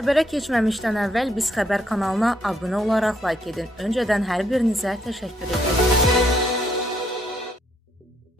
Xəbərə keçməmişdən əvvəl biz xəbər kanalına abunə olaraq like edin. Öncədən hər birinizə təşəkkür edirəm.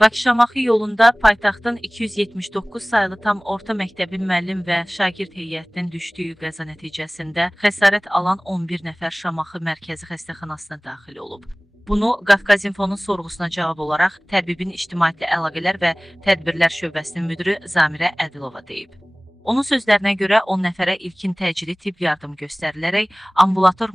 Bakı-Şamaxı yolunda paytaxtın 279 saylı tam orta məktəbin müəllim və şagird heyətinin düşdüyü qəza nəticəsində xəsarət alan 11 nəfər Şamaxı mərkəzi xəstəxanasına daxil olub. Bunu Qafqaz İnfonun sorğusuna cavab olaraq təbibin ictimaiyyətlə əlaqələr və tədbirlər şöbəsinin müdiri Zamirə Ədilova deyib. Onun sözlərinə görə 10 nəfərə ilkin təcili tibb yardım göstərilərək ambulator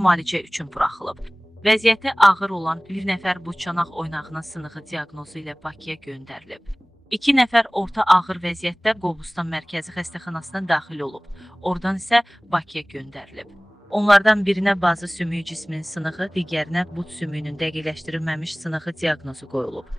müalicə üçün buraxılıb. Vəziyyəti ağır olan bir nəfər bu çanaq oynağının sınığı diaqnozu ilə Bakıya göndərilib. 2 nəfər orta ağır vəziyyətdə Qobustan mərkəzi xəstəxanasına daxil olub. Oradan isə Bakıya göndərilib. Onlardan birinə bazı sümüyü cisminin sınığı, digərinə bud sümüyünün dəqiqləşdirilməmiş sınığı diaqnozu qoyulub.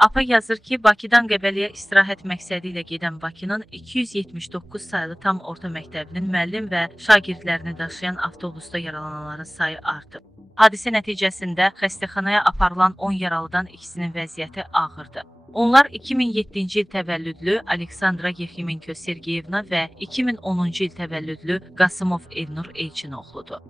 APA yazır ki, Bakıdan Qəbəliyə istirahət məqsədi ilə gedən Bakının 279 saylı tam orta məktəbinin müəllim və şagirdlərini daşıyan avtobusda yaralananların sayı artıb. Hadisə nəticəsində xəstəxanaya aparılan 10 yaralıdan ikisinin vəziyyəti ağırdır. Onlar 2007-ci il təvəllüdlü Aleksandra Yeximenko Sergeyevna və 2010-cu il təvəllüdlü Qasımov Elnur Elçin oğludur.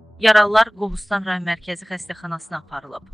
Yaralılar Qobustan rayon mərkəzi xəstəxanasına aparılıb.